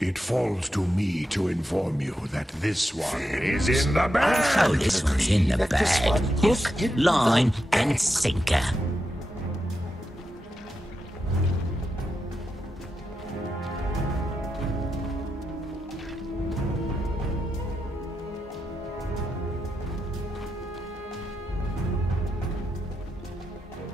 It falls to me to inform you that this one is in the bag. Oh, this one's in the bag. Hook, line, and sinker.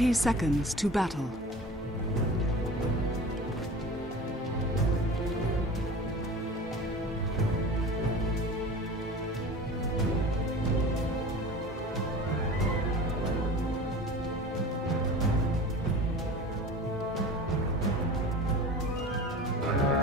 Thirty seconds to battle.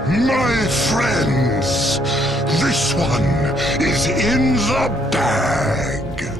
My friends, this one is in the bag.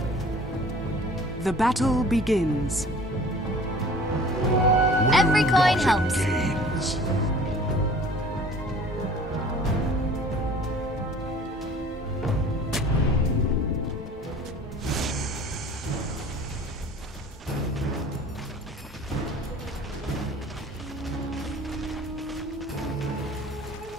The battle begins. Every coin helps.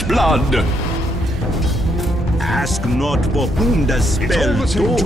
First blood! Ask not for whom the spell the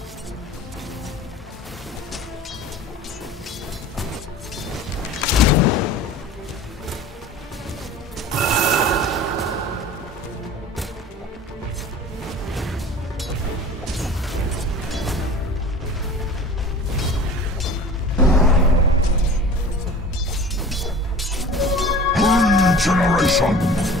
same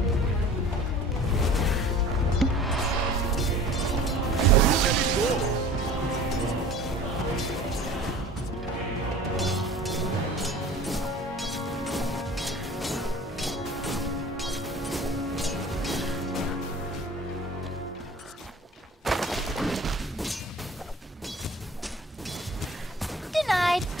side.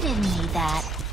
Didn't need that.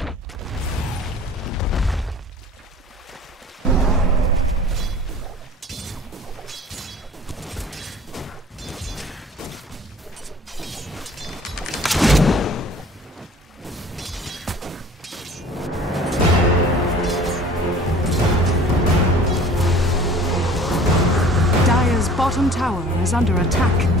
Under attack.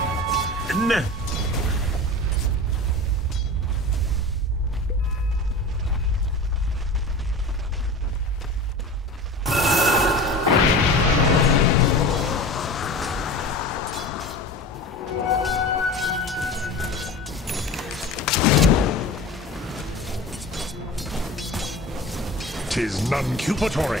Tis non-cupatory.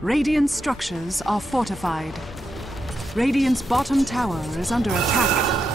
Radiant structures are fortified. Radiant's bottom tower is under attack.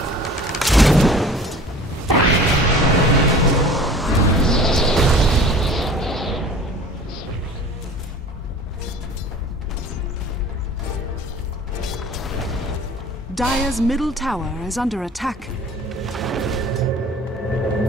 Dire's middle tower is under attack.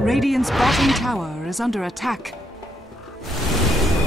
Radiant's bottom tower is under attack.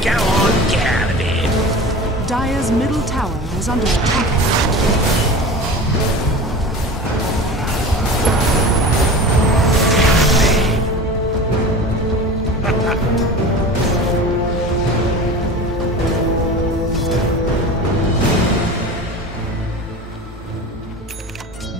Go on, get out of here. Dire's middle tower is under attack.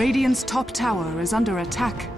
Radiant's top tower is under attack.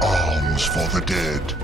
Arms for the dead.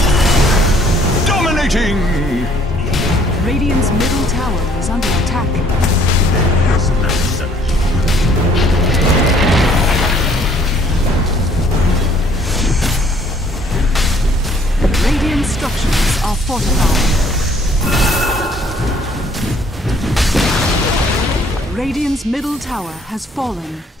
Has fallen.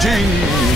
Dominating!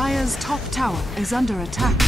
Dire's top tower is under attack.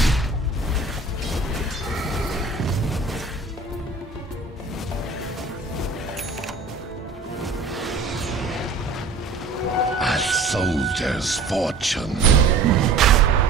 A soldier's fortune.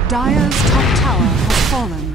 Dire's top tower has fallen.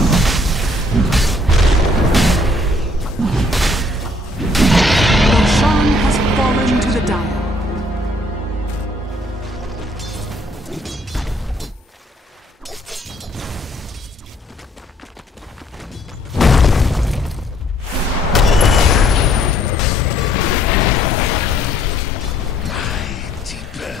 The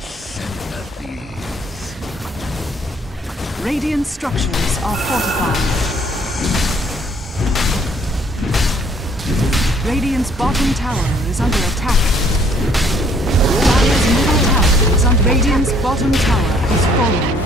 sympathies. Radiant structures are fortified. Radiant's bottom tower is under attack. Dire's middle tower is under Radiant's bottom tower has fallen.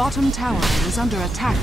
Bottom tower is under attack.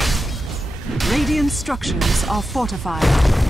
Radiant structures are fortified.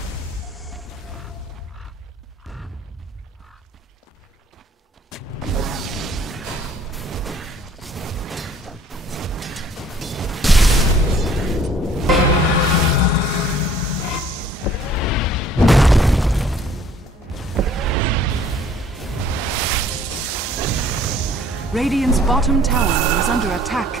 Radiant's bottom tower is under attack.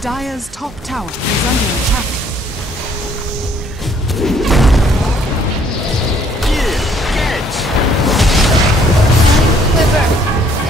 Dire's top tower is under attack. Quiver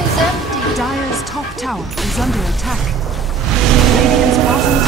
is empty. Dire's top tower is under attack. Radiant's bottom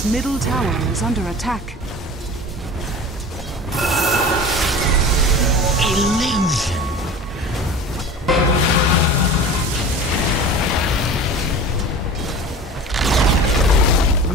Dire's middle tower is under attack. Illusion!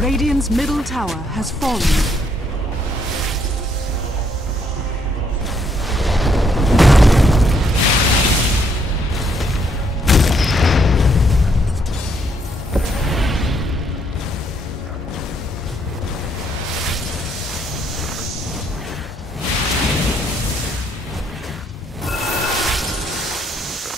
Radiant's middle tower has fallen.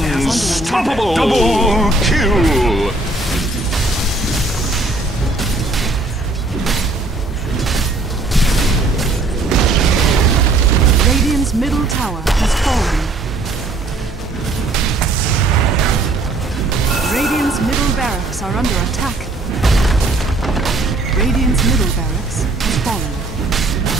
Unstoppable double kill.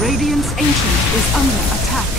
Radiant's Ancient is under attack.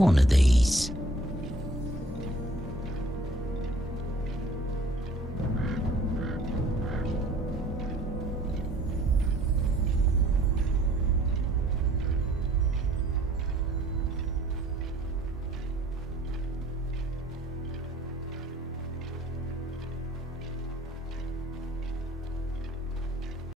wanted these.